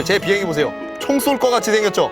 제 비행기 보세요. 총 쏠 것 같이 생겼죠?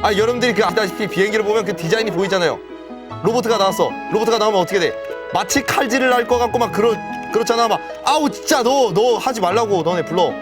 아 여러분들이 그 아시다시피 비행기를 보면 그 디자인이 보이잖아요. 로봇가 나왔어. 로봇가 나오면 어떻게 돼? 마치 칼질을 할 것 같고 막 그러 그렇잖아. 막 아우 진짜 너 너 하지 말라고 너네 불러.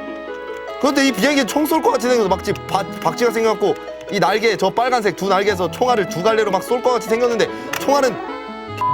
그런데 이 비행기 총 쏠 것 같이 생겨서 막지 바- 박쥐가 생겨갖고 이 날개 저 빨간색 두 날개에서 총알을 두 갈래로 막 쏠 것 같이 생겼는데 총알은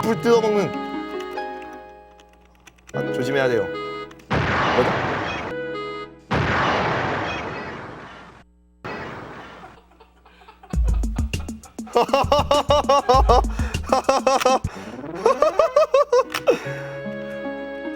불 뜯어먹는. 아, 조심해야 돼요.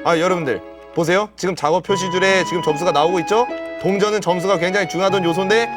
아 여러분들 보세요. 지금 작업 표시줄에 지금 점수가 나오고 있죠? 동전은 점수가 굉장히 중요하던 요소인데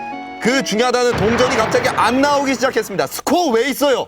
그 중요하다는 동전이 갑자기 안 나오기 시작했습니다. 스코어 왜 있어요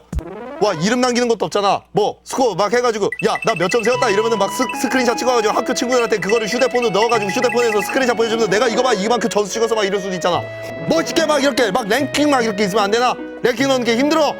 와 이름 남기는 것도 없잖아. 뭐 스코어 막 해가지고 야 나 몇 점 세웠다 이러면은 막 스, 스크린샷 찍어가지고 학교 친구들한테 그거를 휴대폰으로 넣어가지고 휴대폰에서 스크린샷 보여주면서 내가 이거 봐 이만큼 점수 찍어서 막 이럴 수도 있잖아. 멋있게 막 이렇게 막 랭킹 막 이렇게 있으면 안 되나? 랭킹 넣는 게 힘들어.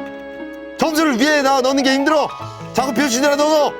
점수를 위에 나 넣는 게 힘들어. 작업 표시줄에라도 넣어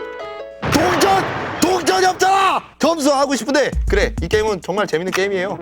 동전 동전이 없잖아! 점수 하고 싶은데. 그래 이 게임은 정말 재밌는 게임이에요.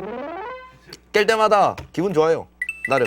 깰 때마다 기분 좋아요 나름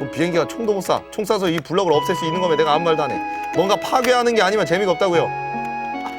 뭐 비행기가 총도 못 쏴. 총 쏴서 이 블럭을 없앨 수 있는 거면 내가 아무 말도 안 해. 뭔가 파괴하는 게 아니면 재미가 없다고요.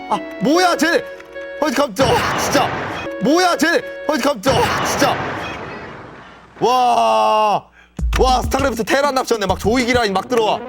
아, 뭐야, 쟤네! 어디 갑자 진짜! 뭐야, 쟤네! 어디 갑자 진짜! 와, 와, 스타크래프트 테란 납쳤네. 막 조이기 라인 막 들어와.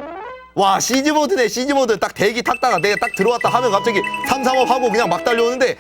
와, 시즈 모드네, 시즈 모드. 딱 대기 탔다가 내가 딱 들어왔다 하면 갑자기 3, 3업 하고 그냥 막 달려오는데,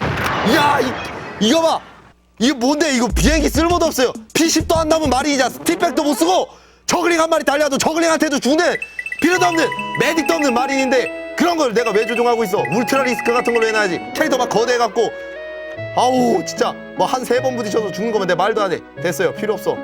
이야, 이, 이거 봐! 이거 뭔데? 이거 비행기 쓸모도 없어요. P10도 안 남은 말이자 스티팩도 못 쓰고, 저글링 한 마리 달려도 저글링한테도 죽는 필요도 없는 메딕도 없는 마린인데 그런 걸 내가 왜 조종하고 있어? 울트라 리스크 같은 걸로 해놔야지. 캐릭터 막 거대해갖고 아우 진짜 뭐 한 세 번 부딪혀서 죽는 거면 내 말도 안 해. 됐어요. 필요 없어.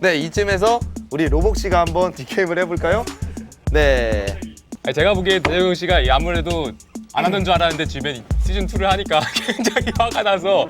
네 이쯤에서 우리 로복 씨가 한번 디게임을 해볼까요? 네. 제가 보기에 대영 씨가 이 아무래도 안 하던 줄 알았는데 주변 시즌 2를 하니까 굉장히 화가 나서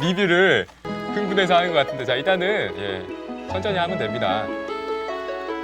리뷰를 흥분해서 하는 것 같은데 자 일단은 예 천천히 하면 됩니다.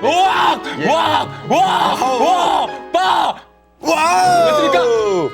예. 와! 와! 와! 빠! 와우!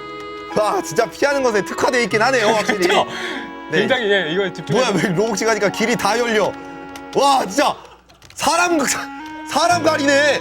와 진짜 피하는 것에 특화돼 있긴 하네요 확실히. 그렇죠? 네. 굉장히 예 이거 집중. 뭐야 왜씨 가니까 길이 다 열려 와 진짜 사람 사람 가리네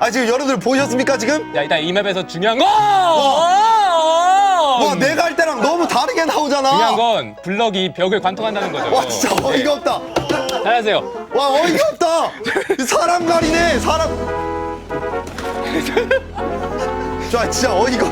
아 지금 여러분들 보셨습니까 지금 자 일단 이 맵에서 중요한 거. 와 내가 할 때랑 너무 다르게 나오잖아 음. 중요한 건 블럭이 벽을 관통한다는 거죠. 와 진짜 네. 어이가 없다 잘하세요. 와 어이가 없다. 사람 가리네 사람. 자 진짜 어이가.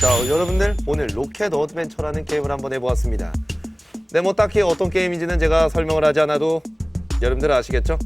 자 여러분들 오늘 로켓 어드벤처라는 게임을 한번 해보았습니다. 네 뭐 딱히 어떤 게임인지는 제가 설명을 하지 않아도 여러분들 아시겠죠?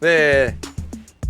네.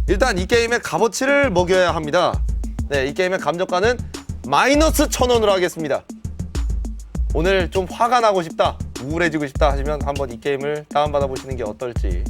일단 이 게임의 값어치를 먹여야 합니다. 네 이 게임의 감정가는 마이너스 천 원으로 하겠습니다. 오늘 좀 화가 나고 싶다 우울해지고 싶다 하시면 한번 이 게임을 다운받아 보시는 게 어떨지.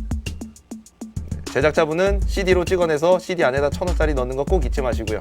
제작자분은 CD로 찍어내서 CD 안에다 천 원짜리 넣는 거 꼭 잊지 마시고요.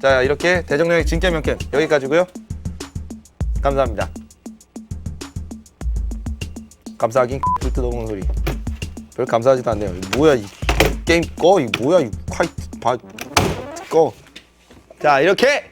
자 이렇게 대정령의 진게명캠 여기까지고요. 감사합니다. 감사하긴 불 뜯어먹는 소리. 별 감사하지도 않네요. 뭐야 이 게임 꺼? 이거 뭐야 이 화이트 봐꺼자 이렇게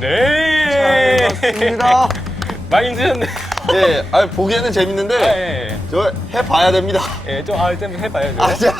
네. 입니다 많이 힘드셨네. 예, 아 보기에는 재밌는데 예. 저 해봐야 됩니다. 예, 좀, 아, 좀 해봐야죠. 아, 자,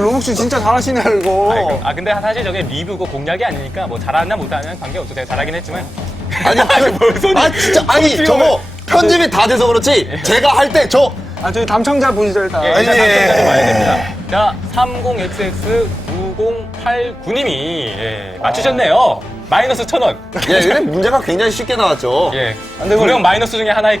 로복 씨 진짜 잘하시네 이거. 아, 근데 사실 저게 리뷰고 공략이 아니니까 뭐 잘하나 못하나 관계없어. 제가 잘하긴 했지만. 아니, 뭘 손이- 아 진짜 아니 손이 저거 편집이 다 돼서 그렇지 제가 할 때 저 아 저희 담청자 일단. 예, 아니, 일단 예. 당첨자를 봐야 됩니다. 자, 30XX9089님이 예, 맞추셨네요. 마이너스 천 원. 예, 근데 문제가 굉장히 쉽게 나왔죠. 예. 근데 그걸- 분명 마이너스 중에 하나일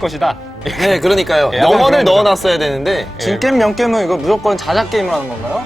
것이다. 예. 네, 그러니까요. 예, 영어를 그런 넣어놨어야 되는데 진겜 명겜은 이거 무조건 자작 게임을 하는 건가요?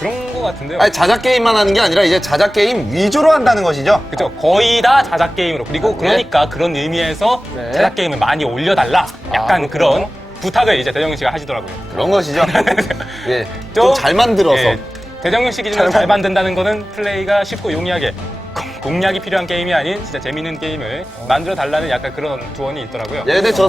그런 거 같은데요. 아니 자작 게임만 하는 게 아니라 이제 자작 게임 위주로 한다는 것이죠. 그죠 거의 다 자작 게임으로 그리고 그러니까 그런 의미에서 네. 자작 게임을 많이 올려달라 약간 아, 그런 부탁을 이제 대정영 씨가 하시더라고요. 그런 것이죠. 예, 좀- 좀잘 만들어서. 예, 대정영 씨 기준으로 잘 만든다는 거는 플레이가 쉽고 용이하게 공- 공략이 필요한 게임이 아닌 진짜 재밌는 게임을 만들어 달라는 약간 그런 조언이 있더라고요. 예, 근데 저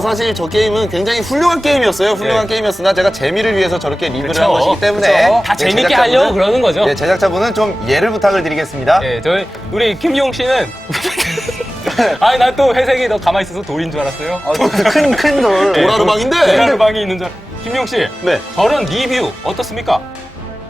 사실 저 게임은 굉장히 훌륭한 게임이었어요. 훌륭한 네. 게임이었으나 제가 재미를 위해서 저렇게 리뷰를 그쵸. 한 것이기 때문에 그쵸. 다 예, 재밌게 제작자분은- 하려고 그러는 거죠. 예, 제작자분은 좀 예를 부탁을 드리겠습니다. 예, 저희 우리 김용 씨는 아니 난 또 회색이 너 가만히 있어서 돌인 줄 알았어요. 아, 큰, 큰 돌. 도라르방인데 도라르방이 있는 줄. 알- 김용 씨, 네. 저런 리뷰 어떻습니까?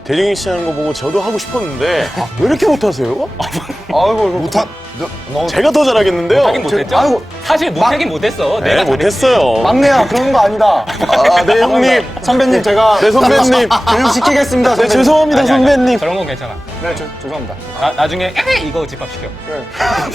대중이 씨 하는 거 보고 저도 하고 싶었는데 아, 왜 이렇게 못하세요? 아이고. 못한 너, 너 제가 더 잘하겠는데요. 하긴 못했죠. 아이고. 사실 못하긴 못했어. 네, 내가 못했어요. 막내야, 그런 거 아니다. 아, 네, 형님. 선배님, 제가. 네, 선배님. 교육시키겠습니다, 네, 선배님. 죄송합니다, 아니, 아니, 선배님. 저런 건 괜찮아. 네, 저, 죄송합니다. 나, 나중에 에이, 이거 집합시켜. 네.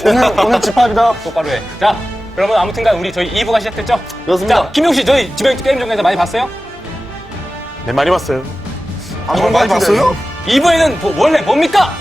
오늘, 오늘 집합이다. 똑바로 해. 자, 그러면 아무튼간 우리 저희 2부가 시작됐죠? 그렇습니다. 자, 김용 씨 저희 집에 게임 정에서 많이 봤어요? 네, 많이 봤어요. 아, 많이 봤어요? 2부에는 뭐- 원래 뭡니까?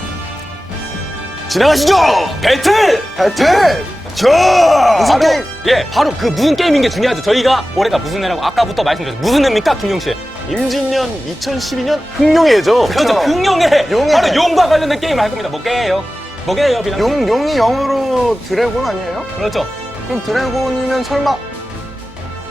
지나가시죠! 배틀! 배틀! 자! 무슨 게임? 예, 바로 그 무슨 게임인 게 중요하죠. 저희가 올해가 무슨 해라고 아까부터 말씀드렸죠. 무슨 해입니까, 김용 씨? 임진년 2012년 흥룡해죠. 그렇죠. 흥룡의 용해. 바로 용과 관련된 게임을 할 겁니다. 뭐게요? 뭐게요, 비랑? 용, 용이 영어로 드래곤 아니에요? 그렇죠. 그럼 드래곤이면 설마.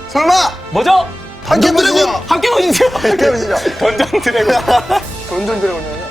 설마! 뭐죠? 한견 드래곤! 함께 보시죠. 이렇게 보시죠. 던전 드래곤. 던전 드래곤이요?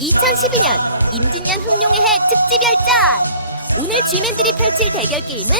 2012년 임진년 흥룡의 해 특집 열전! 오늘 쥐맨들이 펼칠 대결 게임은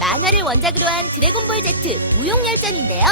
만화를 원작으로 한 드래곤볼 Z 무용열전인데요.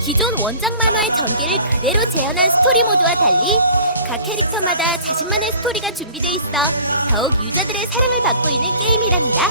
기존 원작 만화의 전개를 그대로 재현한 스토리 모드와 달리 각 캐릭터마다 자신만의 스토리가 준비돼 있어 더욱 유저들의 사랑을 받고 있는 게임이랍니다.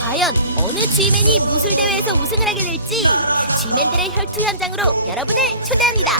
과연 어느 쥐맨이 무술대회에서 우승을 하게 될지 쥐맨들의 혈투 현장으로 여러분을 초대합니다.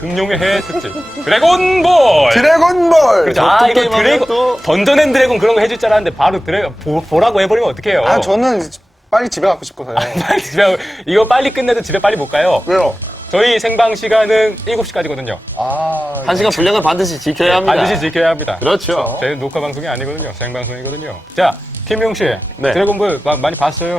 흥룡의 해 특집. 드래곤볼! 드래곤볼! 그렇죠. 아, 이거 게임 하면 드래곤, 또- 던전 앤 드래곤 그런 거 해줄 줄 알았는데 바로 드래 보, 보라고 해버리면 어떡해요. 아, 저는 빨리 집에 가고 싶어서요. 빨리 집에, 이거 빨리 끝내도 집에 빨리 못 가요. 왜요? 저희 생방 시간은 7시까지거든요. 아, 한 시간 분량은 반드시 지켜야 합니다. 반드시 지켜야 합니다. 그렇죠. 저희는 녹화 방송이 아니거든요. 생방송이거든요. 자, 김용 씨. 네. 드래곤볼 마- 많이 봤어요?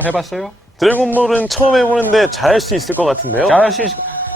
해봤어요? 드래곤볼은 처음 해보는데 잘 할 수 있을 것 같은데요. 잘할 수 있...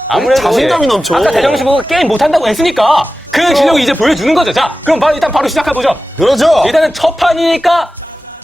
아무래도 자신감이 예. 넘쳐. 아까 대정 씨 보고 게임 못한다고 했으니까 그 실력을 이제 보여주는 거죠. 자, 그럼 바로 일단 바로 시작해보죠. 그렇죠. 일단은 첫 판이니까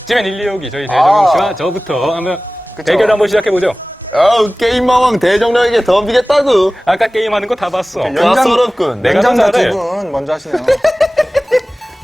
지면 1, 2, 6이 저희 대정 아. 씨와 저부터 한번 그쵸. 대결 한번 시작해보죠. 아우, 게임 마왕 대정령에게 덤비겠다고. 아까 게임하는 거 다 봤어. 연장- 가소롭군. 내가 더 잘해. 두분 먼저 하시네요.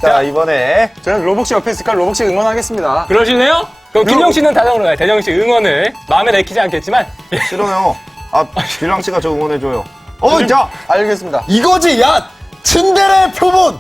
자, 이번에 저는 로복씨 옆에 있으니까 로복씨 응원하겠습니다. 그러시네요? 그럼 김용 씨는 다정으로 가요. 대정 씨 응원을 마음에 내키지 않겠지만 싫어요. 아, 빌랑 씨가 저 응원해줘요. 어, 자, 알겠습니다. 이거지, 야! 츤데레 표본!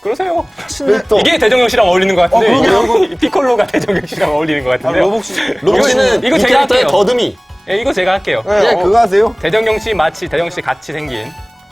그러세요. 친데 또. 이게 대정영 씨랑 어울리는 것 같은데 어, 그러게요. 피콜로가 대정영 씨랑 어울리는 것 아, 같은데 로복씨. 로봇 씨는 이거 이 제가 캐릭터의 할게요. 더듬이. 예, 이거 제가 할게요. 네, 예, 어, 그거 하세요. 대정영 씨 마치 대정 씨 같이 생긴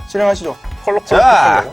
실행하시죠. 콜로 자,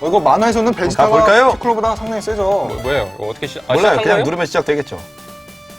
어, 이거 만화에서는 베지타가 볼까요? 피클로보다 상당히 세죠. 뭐, 뭐예요? 이거 어떻게 시작? 아, 몰라요. 시작한 그냥 거예요? 누르면 시작되겠죠.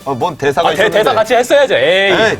어, 뭔 대사가 아, 대, 있었는데. 대사 같이 했어야죠. 에이. 에이,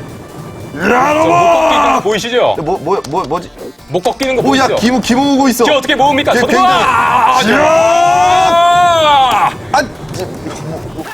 저 목꺾이는 거 보이시죠? 뭐, 뭐, 뭐, 뭐지? 목 꺾이는 거 뭐야, 보이시죠? 기모, 기모 오고 있어. 저 어떻게 모읍니까? 예, 저도 굉장히- 와! 야! 아, 지-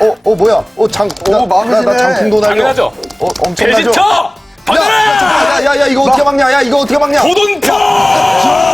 어, 어, 뭐야? 어, 장, 오, 나, 나, 마음이시네. 나 장풍도 날려. 당연하죠. 어, 엄청나죠? 베지터! 야, 받아라! 야, 야, 야, 이거 어떻게 막냐? 야, 이거 어떻게 막냐? 고돈파!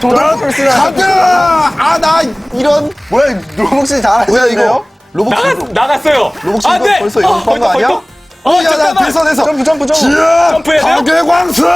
아니 쓰라. 가자! 아, 나 이런. 뭐야 로복씨 잘하시네요. 뭐야, 이거? 로봇 나갔, 나갔어요. 로봇 안 돼! 벌써 이거 어, 한거 벌떡, 아니야? 벌떡. 어, 야, 나 잠깐만. 됐어, 됐어. 점프 점프 점프. 지하! 점프해야 돼요? 파괴광선!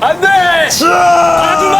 안 돼! 하지마!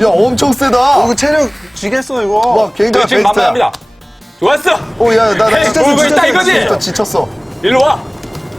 야, 엄청 세다. 어, 이거 체력 쥐겠어 이거. 와, 굉장히 지금. 만만합니다. 좋았어! 오, 야, 나, 나 헤이, 지쳤어, 보고 있다, 지쳤어, 이거지? 지쳤어, 지쳤어. 일로 와!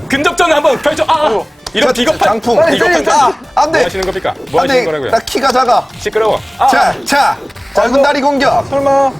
근접전을 한번 펼쳐, 아! 이런 자, 비겁한, 장풍. 비겁한 빨리, 빨리, 장풍. 아, 안 뭐 돼. 하시는 겁니까? 뭐안 하시는 돼. 거라고요? 나 키가 작아. 시끄러워. 아, 자, 자. 작은 다리 공격. 설마.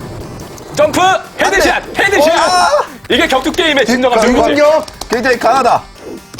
점프! 헤드샷! 헤드샷! 아! 이게 격투 게임의 진정한 그 승부지. 공격 굉장히 강하다.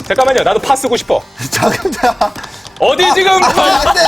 잠깐만요, 나도 파 쓰고 싶어. 작은 다. 어디 지금? 안 돼.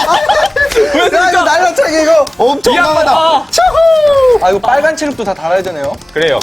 야 이거? 날라차기 이거. 엄청 이 양반, 강하다. 아. 차후. 아 이거 빨간 체력도 다 달아야 되네요. 그래요.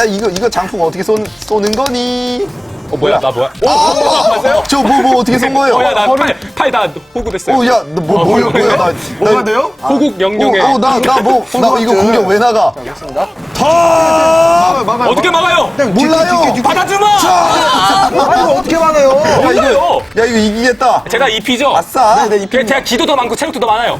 야, 이거 이거 장풍 어떻게 쏘, 쏘는 거니? 어 뭐야 나 뭐야? 아, 저뭐 뭐 어떻게 쏜 거예요? 뭐야 나팔팔다 호구됐어요. 어, 야, 너 뭐, 뭐야, 뭐야, 나. 뭐가 돼요? 호국 영영에 어, 어, 나, 나 뭐, 나 이거 공격 왜 나가? 알겠습니다. 타! 막아요. 어떻게 막아요? 몰라요! 받아주마! 아, 이거 어떻게 막아요? 몰라요. 야, 이거 이기겠다. 제가 이피죠. 아싸! 네, 네, 그 제가 기도 더 많고 체력도 더 많아요.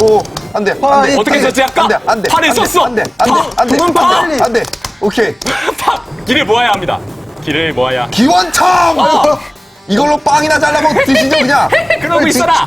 오, 안 돼, 안 돼. 어떻게 썼지, 아까? 안 돼, 안 돼. 팔에 안 돼, 썼어. 안 돼, 안 돼, 안 돼, 안. 돼, 안 돼. 오케이. 팍! 길을 모아야 합니다. 길을 모아야. 기원청! 어. 이걸로 빵이나 잘라먹 드시죠, 그냥. 그러고 있어라.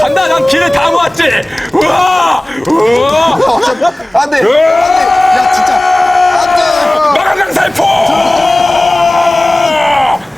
간다. 난 길을 다 모았지. 우와! 우와! 안 돼, 안 돼. 야, 진짜. 안 돼! 마감강 살포!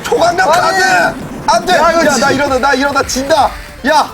초강력 카드! 안 돼! 야, 이거 야, 진- 나 이러다, 나 이러다 진다. 야,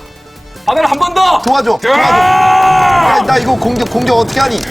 바다를 한 번 더. 도와줘. 도와줘. 아! 야, 나 이거 공격, 공격 어떻게 하니?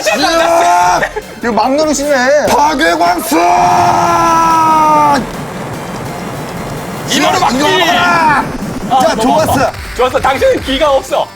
어, 잠깐. 야! 이거 막 누르시네. 파괴광선! 이거로 막기. 먹어라! 자, 좋았어. 좋았어. 당신은 기가 없어.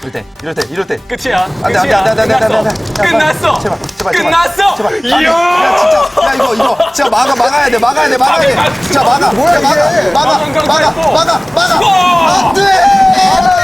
이럴 때, 이럴 때, 이럴 때. 끝이야. 안 돼, 안 돼, 안 돼, 안 돼, 안 돼, 안 돼, 안 돼. 끝났어. 끝났어. 제발, 제발, 제발. 끝났어. 제발. 안 돼. 이야. 야, 진짜. 야, 이거, 이거. 진짜 막아, 막아야 돼, 막아야 돼, 막아야 돼. 막아, 진짜 막아. 뭐야, 막아, 이게. 막아, 막아, 막아, 막아. 막아, 막아. 죽어. 안 돼!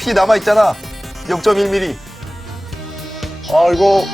피 남아있잖아. 0.1mm. 아, 이거.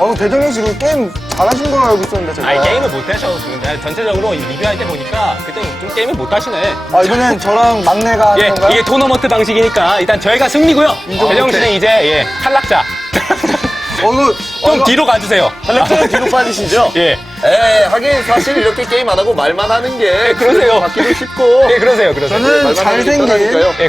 아, 대정형 씨 이거 게임 잘하신 걸로 알고 있었는데, 제가. 아니 게임을 못 하셔. 근데 전체적으로 이 리뷰할 때 보니까 그때 좀 게임을 못 하시네. 아, 이번엔 저랑 막내가 하는 예, 건가요? 이게 토너먼트 방식이니까 일단 저희가 승리고요. 대정 씨는 이제 예, 탈락자. 어, 이거. 어, 좀 뒤로 가주세요. 탈락자는 뒤로 빠지시죠? 예, 에 하긴 사실 이렇게 게임 안 하고 말만 하는 게 그러세요. 받기도 쉽고 예, 그러세요, 그러세요. 저는 말만 하는 게 잘생긴, 편하니까요. 예,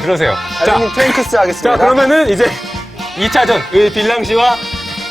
그러세요. 자, 잘생긴 트랭크스 하겠습니다. 자 그러면은 이제 2차전 그 빌랑 씨와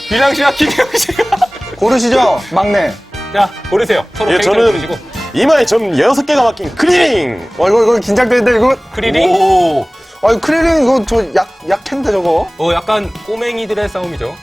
빌랑 씨와 김영 씨가 고르시죠, 막내. 자 고르세요. 서로 예, 캐릭터 저는 고르시고 이마에 점 여섯 개가 박힌 크리링. 어, 이거, 이거 긴장되는데, 이거. 크리링. 오. 아, 이거 크릴링 이거 저 약, 약캔데, 저거. 어 약간 꼬맹이들의 싸움이죠.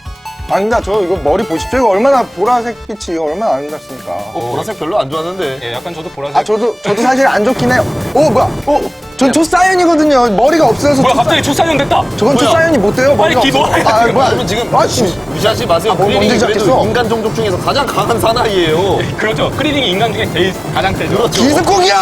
아닙니다. 저 이거 머리 보십시오. 이거 얼마나 보라색 빛이 이거 얼마나 아름답습니까. 어, 보라색 별로 안 좋아하는데. 예, 약간 저도 보라색. 아, 저도, 저도 사실 안 좋긴 해요. 오, 뭐야. 오, 전 초사연이거든요. 머리가 없어서. 뭐야 갑자기 초사형 됐다. 저건 초사연이 못 돼요. 빨리 머리가 기도. 없어서. 아, 뭐야. 여러분 지금 아, 씨. 무시하지 마세요. 아, 뭐 크리링이 언제 그래도 시작했어? 인간 종족 중에서 가장 강한 사나이예요. 그렇죠. 크리링이 인간 중에 제일 가장 세죠. 그렇죠. 기습공이야!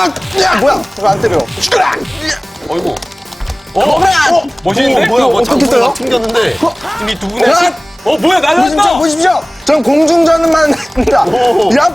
야, 뭐야. 저거 안 때려. 죽어라! 어이구. 어, 어, 멋있는데? 어, 뭐야, 뭐 어떻게 장소가 떠요? 튕겼는데. 지금 이 두 분의 야! 신- 어 뭐야 보십시오. 보십시오. 전 공중전만 합니다. 오. 야,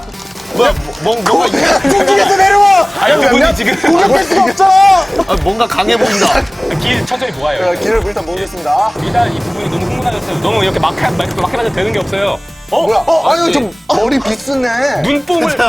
뭐야, 뭐, 뭔가, 이게- 공중에서 내려와! 아니 두 분이 지금 공격할 수가 없어! 아, 뭔가 강해 보인다. 길 천천히 모아요. 자, 길을 일단 모으겠습니다. 일단 이 부분이 너무 흥분하셨어요. 너무 이렇게 막막막 해봐도 되는 게 없어요. 어? 뭐야? 어, 아니, 아, 좀 머리 비스네. 눈뽕을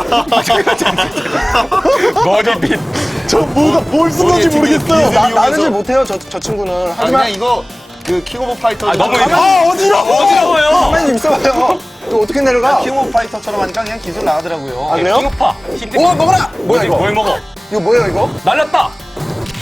머리빗 저 뭐가 뭘 쓴 건지 모르겠어요. 나, 이용해서- 나르질 못해요, 저, 저 친구는. 아, 하지만, 그냥 이거 그 킹 오브 파이터. 아 너무 아, 어지러워! 어지러워요. 좀 있어봐요. 이거 어떻게 내려가? 킹 오브 파이터처럼 하니까 그냥 기술 나가더라고요. 아, 그래요? 킹오파 힌트 오, 먹어라! 뭐야, 이거? 뭘 먹어? 이거 뭐예요, 이거? 날렸다.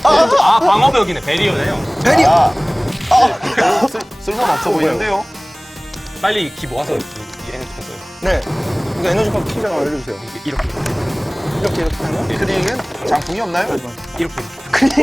아 방어벽이네 베리어네요. 베리! 아, 쓸- 쓸모는 없어 보이는데요. 빨리 기 모아서 이- 이 에너지 썼어요. 네. 이거 에너지 컵키좀 알려주세요. 이렇게 이렇게, 이렇게 하면? 크리링은 장풍이 없나요? 이렇게.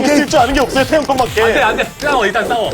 쓸줄 아는 게 없어요 태양판밖에. 안 돼 안 돼 싸워 일단 싸워.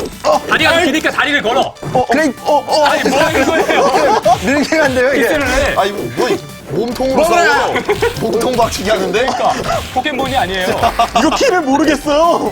다리가 기니까 다리를 걸어. 어, 어, 아니 뭐 하는 거예요? 이렇게 간대요, 이게. 해. 아, 이거 뭐, 몸통으로! 싸워. 몸통 박치기 하는데? 그러니까 포켓몬이 아니에요. 이거 키를 모르겠어요.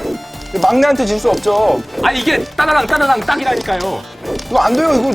막내한테 질 수 없죠. 아 이게 따다랑 따다랑 딱이라니까요. 이거 안 돼요, 이거.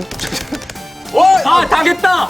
아 당했다.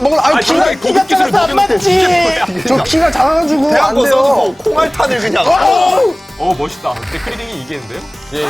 먹어라, 아유, 아 키가, 저게 고급 기술 안 맞지. 저 키가 작아가지고 안 대한거 돼요. 콩알탄을 그냥. 어우! 어 멋있다. 근데 크리링이 이기는데요? 예.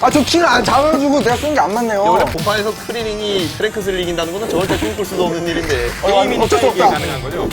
아, 저 키가 안 작아가지고 내가 쏜 게 안 맞네요. 원래 본판에서 크리링이 트랭크스를 이긴다는 것은 절대 꿈꿀 수도 없는 일인데. 게임이니까 어쩔 수 이게 없다. 가능한 거죠.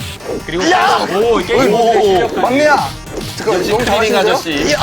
그리고 오 게임 오, 모드의 오, 실력까지. 막내야. 잠깐, 역시 너무 크리링 잘하시는데요? 아저씨.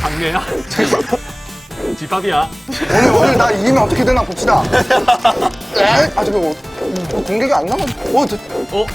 강매야. 집합이야. 오늘, 오늘 나 이기면 어떻게 되나 봅시다. 에? 아, 저거, 뭐, 저 공격이 안 나가. 어, 저, 어?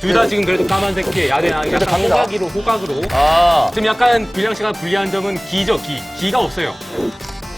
둘 다 지금 그래도 까만색 티 야대나 약간 갑니다. 호각으로 호각으로. 아. 지금 약간 빌량 씨가 불리한 점은 기죠 기. 기가 없어요.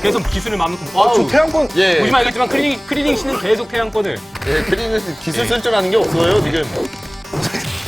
그래서 기술을 마음만큼. 아, 저. 태양권. 예. 보지만 알겠지만 크리닝, 크리닝 씨는 계속 태양권을 예, 크리링은 기술 쓸 줄 아는 게 없어요, 지금.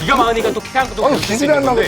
기가 많으니까 또 태양권도 아니, 기술이 안 나고.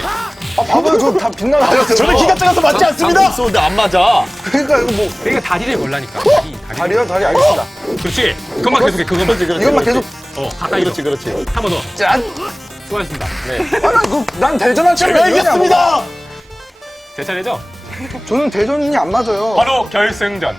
아, 봐봐요. 저다 빛나가요. 저는 키가 작아서 맞지 않습니다. 쏘는데 안 맞아. 그러니까 이거 뭐. 그러니까 다리를 걸라니까. 다리, 다리. 다리요? 다리 알겠습니다. 그렇지. 그것만 계속해 그것만 이것만 계속 어 가까이 그렇지 그렇지 한 번 더 짠. 수고하셨습니다 네 아, 나 이거 난 대전할 차례 알겠습니다. 제 차례죠 저는 대전이 안 맞아요. 바로 결승전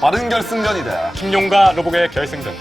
빠른 결승전이다. 김용과 로복의 결승전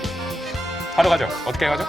바로 가죠 어떻게 가죠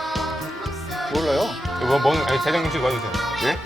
몰라요. 이거 뭔 아니, 대장님 씨 도와주세요 예?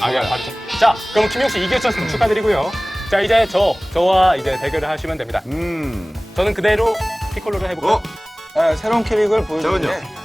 아, 예, 바로. 자, 그럼 김용 씨 이겼셨으면 축하드리고요. 자, 이제 저, 저와 이제 대결을 하시면 됩니다. 음. 저는 그대로 피콜로를 해볼까요? 어? 네, 새로운 캐릭을 보여주는데 잠깐만요.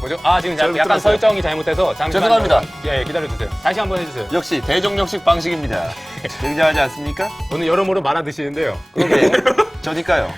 뭐죠? 아, 지금 잘못 약간 들었어요. 설정이 잘못돼서 잠시만. 죄송합니다. 예, 예, 기다려주세요. 다시 한번 해주세요. 역시 대정령식 방식입니다. 굉장하지 않습니까? 오늘 여러모로 말아 드시는데요. 그게 저니까요.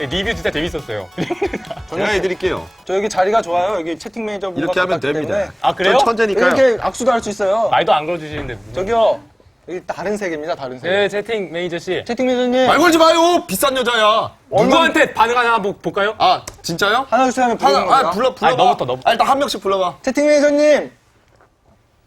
예, 리뷰 진짜 재밌었어요. 제가 해드릴게요. 저 여기 자리가 좋아요. 여기 채팅 매니저 이렇게 하면 됩니다. 아, 그래요? 전 천재니까요. 이렇게 악수도 할 수 있어요. 말도 안 걸어주시는데. 저기요. 여기 다른 세계입니다. 다른 세계. 네, 채팅 매니저 씨. 채팅 매니저님 말 걸지 마요. 비싼 여자야. 누구한테 반응하나 한번 볼까요? 아 진짜요? 하나 둘셋 하면 부르는 하나, 아 거야. 불러 불러. 아니, 너부터, 너부터. 아, 일단 한 명씩 불러봐. 채팅 매니저님.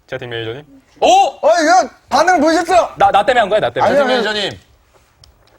채팅 매니저님. 오! 어, 이거 반응 보셨어? 나, 나 때문에 한 거야, 나 때문에. 아니요. 채팅 매니저님.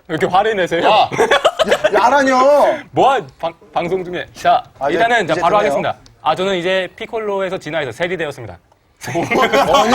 왜 이렇게 화를 내세요? 야. 야라뇨. 뭐야 방, 방송 중에 자 아, 이제- 일단은 자, 이제 바로 되네요. 하겠습니다 아 저는 이제 피콜로에서 진화해서 셀이 되었습니다 아니.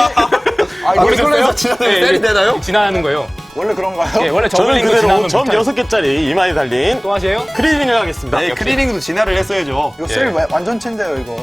아, 이거 피콜로에서 진화해서 예, 셀이 예, 되나요? 진화하는 거예요 원래 그런가요? 예 원래 저는 그대로 진화하면 점 못해요. 6개짜리 이마에 달린 또 하세요? 크리링을 하겠습니다. 네, 크리링도 진화를 했어야죠. 이거 예. 셀 와- 완전체인데요, 이거.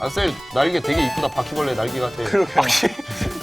아, 셀 날개 되게 이쁘다. 바퀴벌레 날개 같아.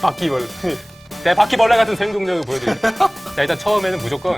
바퀴벌레 네 바퀴벌레 같은 생존력을 보여드릴게요 자 일단 처음에는 무조건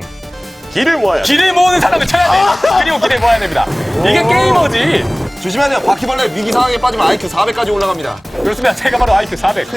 길을 모아야 돼. 길을 모으는 사람을 쳐야 돼 그리고 길을 모아야 됩니다 이게 게이머지 조심하세요. 바퀴벌레 위기 상황에 빠지면 IQ 400까지 올라갑니다. 그렇습니다 제가 바로 IQ 400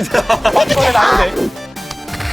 바퀴벌레는 아닌데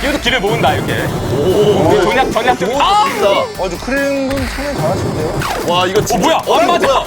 이것도 길을 모은다 이렇게 오 전략 전략적 아! 진짜. 어, 저 크림분 참여 잘하시는데요? 와, 이거 어 진짜. 뭐야 안 맞아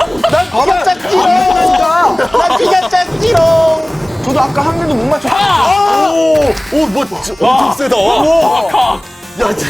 바닥 짰지롱! 나 피가 짰지롱! 저도 아까 한 개도 못 맞췄어요. 오, 오, 뭐, 엄청 세다. 와 야, 진짜.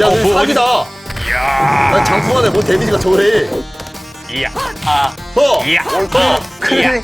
야, 어, 너뭐 사기다. 야, 장풍 안에 뭐 데미지가 저래. 이야 아 어! 이야 크림,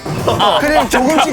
크림 조금씩.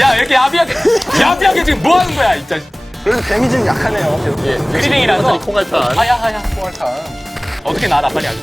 야 이렇게 야비하게 야비하게 지금 뭐 하는 거야 진짜 그래도 데미지는 약하네요. 예, 크리링이라서 콩알탄. 아야 아야 포알탄. 어떻게 나나 빨리 하지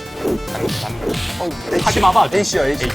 다른 것도 다른 거. 어, 하지 마봐 A씨요, A씨.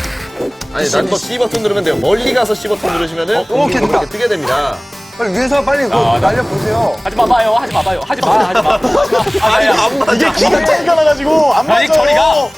아니, 난거 C 버튼 누르면 돼요. 멀리 가서 C 버튼 누르시면은 어, 오케이, 이렇게 됐다. 뜨게 됩니다. 빨리 위에서 빨리 그거 아, 나- 날려보세요. 하지 마봐요 하지 마봐요 하지 마 하지 마 하지 마 아야 안 맞아. 이게 기가 차이가 나가지고 안 아니, 맞아요. 저리가.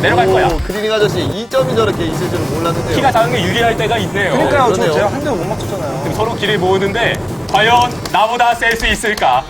내려갈 거야 오, 크리링 아저씨 2점이 저렇게 있을 줄은 몰랐는데요. 키가 작은 게 유리할 때가 있네요 그러니까요, 저 그러네요. 제가 한 대도 못 맞췄잖아요. 지금 서로 길을 모으는데 과연 나보다 셀 수 있을까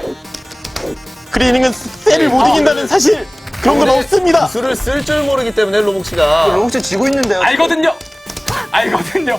크리링은 셀을 못 이긴다는 사실 그런 건 없습니다. 기술을 쓸 줄 모르기 때문에 로복 씨가 로봇이 지고 있는데요. 알거든요 알거든요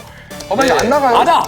어, 빨리 네. 안 나가요. 알아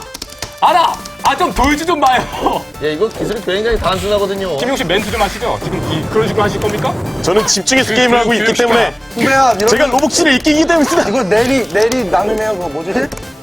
알아 아 좀 돌지 좀 마요 예, 이거 기술이 굉장히 단순하거든요. 김용 씨 멘트 좀 하시죠 지금 이, 그런 식으로 하실 겁니까 저는 집중해서 그- 게임을 그- 하고 있기 교육시켜. 때문에 후배야, 이런 제가 로복 씨를 이기기 때문입니다. 이거 내리, 내리 나눔이에요, 그거 뭐지?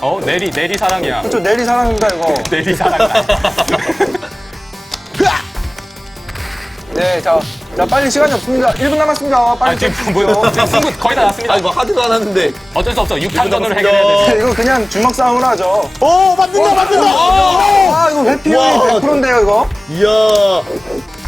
어 내리 내리 사랑이야 저 내리 사랑입니다, 이거. 내리 사랑 네, 자, 자, 빨리 시간이 없습니다. 1분 남았습니다. 아 빨리 지금 좀뭐 지금 승부 거의 다 났습니다 아니, 뭐 하지도 않았는데. 어쩔 수 없어 6탄전으로 남았습니다. 해결해야 돼 이거 그냥 주먹 싸움을 하죠. 오 맞는다 맞는다. 아, 이거 회피율이 와. 100%인데요, 이거? 이야,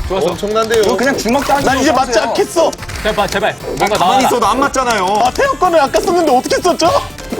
좋았어 엄청난데요. 이거 그냥 주먹 싸움. 난 이제 맞지 않겠어. 제발 제발 뭔가 가만히 나와라 있어도 안 맞잖아요. 아 태양권을 아까 썼는데 어떻게 썼죠?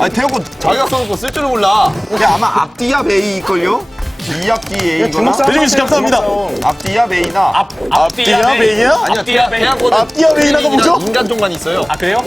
아니, 태엽고 자기가 써놓고 쓸 줄을 몰라. 이게 아마 앞뒤야 베이일걸요? 이앞뒤 이거 A거나? 주먹 싸움. 배정민 씨 하세요, 감사합니다. 앞뒤야 베이나. 앞 앞뒤야 앞뒤야 베이야? 아니요, 앞뒤야 태양권은 앞뒤야 베이나가 뭐죠? 인간 종만 있어요. 아 그래요?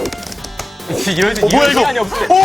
이럴 어, 뭐야 이거? 시간이 때 오!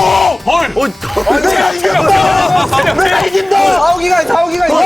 헐! 어, 내가 이겼어! 내가 이긴다! 사오기가, 사오기가 이겨!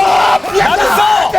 나졌어!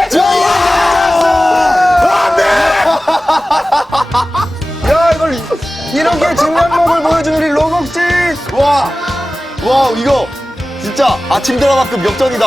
야, 이걸 이렇게 진면목을 보여주는 우리 로벅지! 와, 와, 이거 진짜 아침 드라마급 역전이다.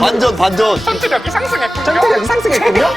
반전, 반전. 전투력이 상승했군요. 전투력이 상승했군요?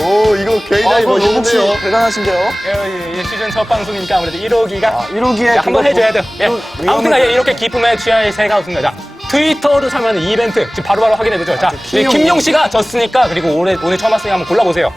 오, 이거 굉장히 아, 이거 로벅지 멋있는데요. 대단하시는데요? 예, 예, 시즌 첫 방송이니까 아무래도 1호기가 아, 1호기에 한번 해줘야 돼요. 예. 이거- 아무튼 예, 이렇게 기쁨에 취할 새가 없습니다. 자, 트위터로 참여하는 이벤트 지금 바로바로 확인해 보죠. 자, 예, 김용- 김용 씨가 졌으니까 그리고 올해 오늘 처음 왔으니까 한번 골라보세요.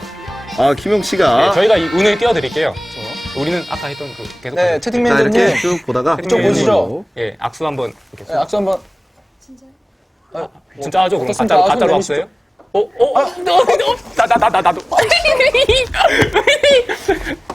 아, 김용 예, 씨가. 저희가 이 운을 띄워드릴게요. 우리는 아까 했던 그 계속 네, 채팅 자, 이렇게 매니저님. 쭉 보다가. 좀 보시죠. 예, 악수 한번 이렇게 네, 악수 한번. 진짜 하죠? 그럼 어떻습니까? 가짜로 아주 가짜로 내미시죠. 어, 어, 너, 너, 나, 나, 나, 나, 나도.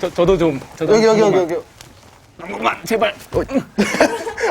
저, 저도 좀, 저도 여기, 여기, 한 여기. 여기. 한 번만 제발.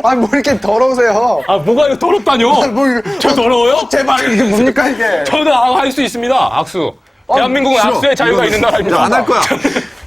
아니 뭐 이렇게 더러우세요? 아 뭐가 이거 더럽다뇨? 뭐 이거 저 더러워요? 제발. 이게 뭡니까 이게? 저도 할 수 있습니다. 악수. 대한민국은 싫어. 악수의 자유가 있는 나라입니다. 안 할 거야.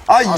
아 이거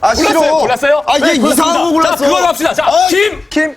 아 골랐어요? 싫어. 골랐어요? 아얘 네, 이상한 거. 골랐어. 자, 그걸로 합시다. 자, 아, 김, 김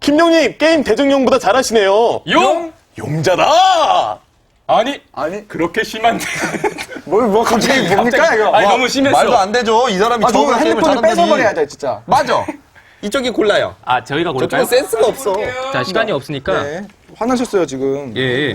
김용님 게임 대중용보다 잘하시네요. 용. 용자다. 아니, 아니 그렇게 심한데. 뭘 뭐 갑자기 뭡니까 갑자기- 이거? 아니, 와, 너무 심했어. 말도 안 되죠. 이 사람이 아, 너 저거 핸드폰을. 뺏어버려야 돼 진짜. 맞아. 이쪽이 골라요. 아, 저희가 저쪽은 고를까요? 센스가 없어. 자, 시간이 없으니까. 네. 화나셨어요 지금. 예.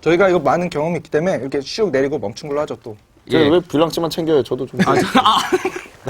저희가 이거 많은 경험이 있기 때문에 이렇게 슉 내리고 멈춘 걸로 하죠 또. 예. 왜 뷰랑씨만 챙겨요? 저도 좀.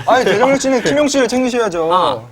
아니 대정일 씨는 김용 씨를 챙기셔야죠. 아,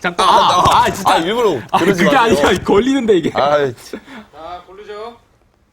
잠깐. 아, 아, 진짜. 아 일부러 아, 그러지 그게 마세요. 아니라 걸리는데 이게. 아,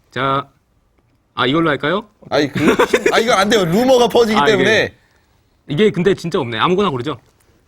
자, 아 이걸로 할까요? 아니 그, 아 이거 안 돼요. 루머가 퍼지기 아, 때문에. 이게 근데 진짜 없네. 아무거나 고르죠.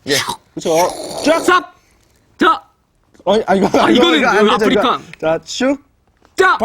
예. 그렇죠. 싹. 자, 어, 아 이거 아, 이거는 안 되죠, 아프리카. 자 슉. 자.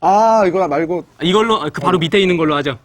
아 이거 말고 이걸로 그 바로 밑에 있는 걸로 하죠.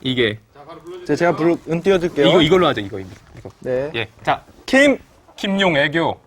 이게 제- 제가 불, 은 띄워드릴게요. 이거 이걸로 하죠. 이거 이거. 네. 예. 자, 김, 김용 애교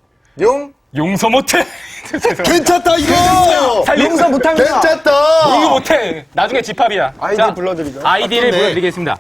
용, 용서 못해. 괜찮다 이거. 용서 못합니다. 괜찮다. 이거 못해. 나중에 집합이야. 아이디 자, 불러드리죠. 아이디를 바쁜데. 보여드리겠습니다.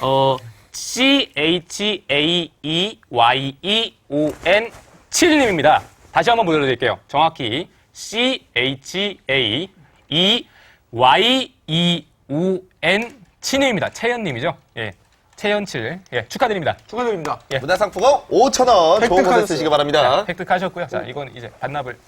어, C H A E Y E O N 7님입니다. 다시 한번 보여드릴게요. 정확히 C H A E Y E O N 7님입니다. 채연님이죠? 예, 채연 7. 예, 축하드립니다. 축하드립니다. 문화상품권 5천 원 좋은 곳에 획득하셨어요. 쓰시기 바랍니다. 획득하셨고요. 자, 이건 이제 반납을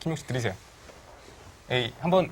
김용 씨 드리세요. 에이, 한번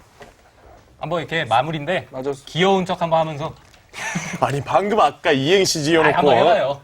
한번 이렇게 마무리인데 맞아. 귀여운 척 한번 하면서 아니 방금 아까 이행시 아, 지어놓고 한번 해봐요.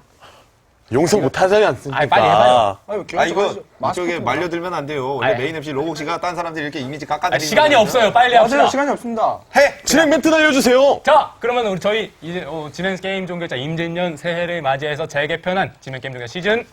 용서 못 하지 않습니까? 아니, 빨리 해봐요. 아유, 아 이거 이쪽에? 말려들면 안 돼요. 원래 아니. 메인 MC 로복 씨가 딴 사람들 이렇게 이미지 아, 깎아드리는 시간이 거거든요. 없어요. 빨리 합시다. 맞아요. 시간이 없습니다. 해. 진행 멘트 날려주세요. 자, 그러면 우리 저희 이제 어, 진행 게임 종결자 임진년 새해를 맞이해서 재개편한 진행 게임 종결 시즌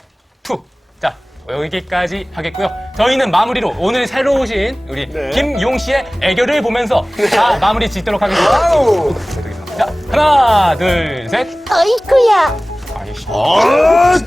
2. 자, 여기까지 하겠고요. 저희는 마무리로 오늘 새로 오신 우리 네. 김용 씨의 애교를 보면서 다 마무리 짓도록 하겠습니다. 자, 하나, 둘, 셋. 어이쿠야. 아이씨,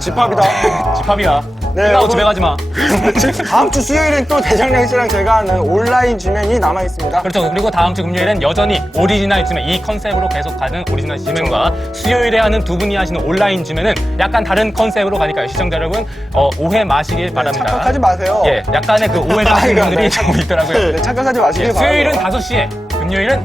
집합이다. 집합이야. 네, 끝나고 여러분. 집에 가지 마. 다음 주 수요일엔 또 대장량 씨랑 제가 하는 온라인 지면이 남아 있습니다. 그렇죠. 그리고 다음 주 금요일엔 여전히 오리지널 지멘 이 컨셉으로 계속 가는 오리지널 지멘과 수요일에 하는 두 분이 하시는 온라인 지멘은 약간 다른 컨셉으로 가니까요. 시청자 여러분 어, 오해 마시길 바랍니다. 착각하지 마세요. 예, 약간의 그 오해가 아이고, 있는 분들이 네. 좀 있더라고요. 네, 착각하지 마시길 예, 바랍니다. 수요일은 5시에, 금요일은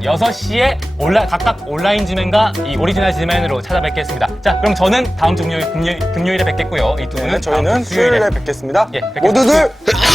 6시에 온라, 각각 온라인 지멘과 이 오리지널 지멘으로 찾아뵙겠습니다. 자, 그럼 저는 다음 주 금요일, 금요일, 금요일에 뵙겠고요. 이 두 분은 네, 저희는 다음 주 수요일에 뵙겠습니다. 예, 뵙겠습니다. 모두들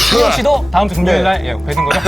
수영 씨도 다음 주 금요일 날 예, 뵈는 거죠?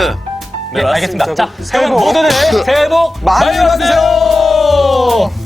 네, 알겠습니다. 맞습니다. 자, 새해 복 모두들 새해 복 많이 많이 받으세요!